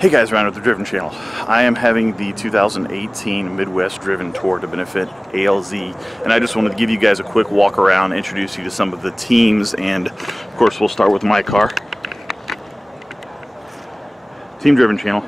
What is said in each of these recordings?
Hey guys, around with the Driven Channel. I am having the 2018 Midwest Driven Tour to benefit ALZ, and I just wanted to give you guys a quick walk around, introduce you to some of the teams, and of course we'll start with my car. Team Driven Channel.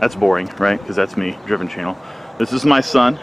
That's boring, right? Because that's me, Driven Channel. This is my son.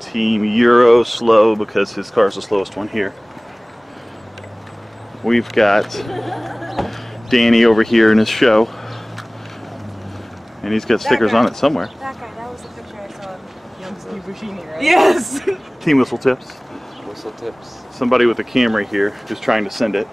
Team Euro Slow because his car is the slowest one here. We've got Danny over here in his show. And he's got stickers guy. on it somewhere. That guy, that was the picture I saw. Young Steve Buscemi, right? Yes! Team Whistle Tips. Whistle tips. Somebody with a camera here just trying to send it.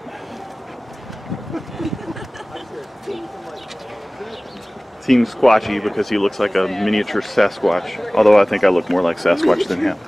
Team Squatchy because he looks like a miniature Sasquatch. Although I think I look more like Sasquatch than him.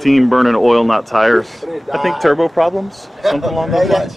Team Burning Oil, not tires. I think turbo problems, something along those lines.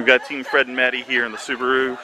We've got Team Fred and Maddie here in the Subaru,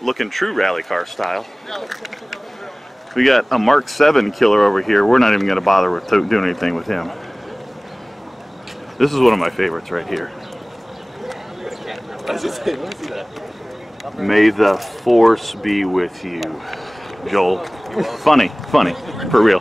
looking true rally car style. We got a Mark 7 killer over here. We're not even going to bother with doing anything with him. This is one of my favorites right here. May the force be with you, Joel. Funny, funny, for real.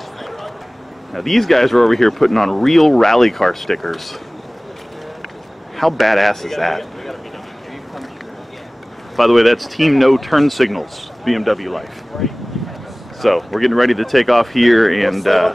Now these guys are over here putting on real rally car stickers. How badass is that? By the way, that's Team No Turn Signals, BMW Life. So we're getting ready to take off here and uh,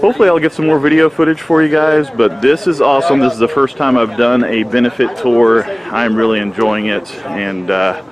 hopefully I'll get some more video footage for you guys, but this is awesome. This is the first time I've done a benefit tour. I'm really enjoying it and uh,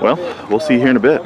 well, we'll see you here in a bit.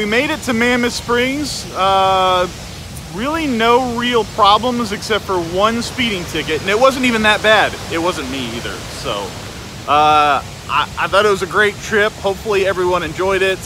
We made it to Mammoth Springs. Uh, really no real problems except for one speeding ticket, and it wasn't even that bad. It wasn't me either. So uh, I, I thought it was a great trip. Hopefully everyone enjoyed it.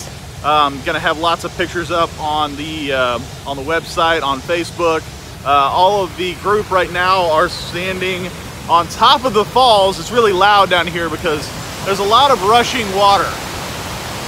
Um, gonna have lots of pictures up on the uh, on the website, on Facebook. Uh, all of the group right now are standing on top of the falls. It's really loud down here because there's a lot of rushing water.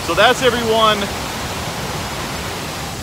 So that's everyone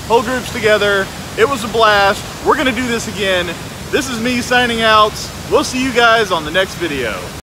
whole group's together. It was a blast. We're gonna do this again. This is me signing out. We'll see you guys on the next video.